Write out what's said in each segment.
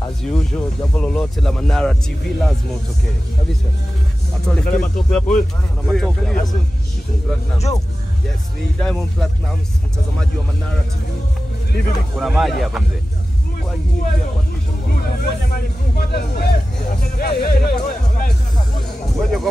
As usual, jambo lolote la Manara TV lazima utokee. Kabisa. Watu walifikia hapo. Kuna matope. Yes, ni Diamond Platnumz mtazamaji wa Manara TV. Hivi kuna maji hapa mzee. Kwa ajili ya kuhakikisha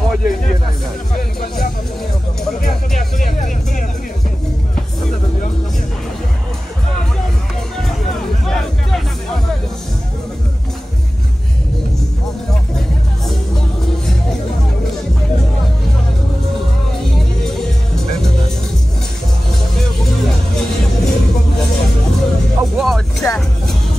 Moja ingie na imani.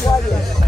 Yeah.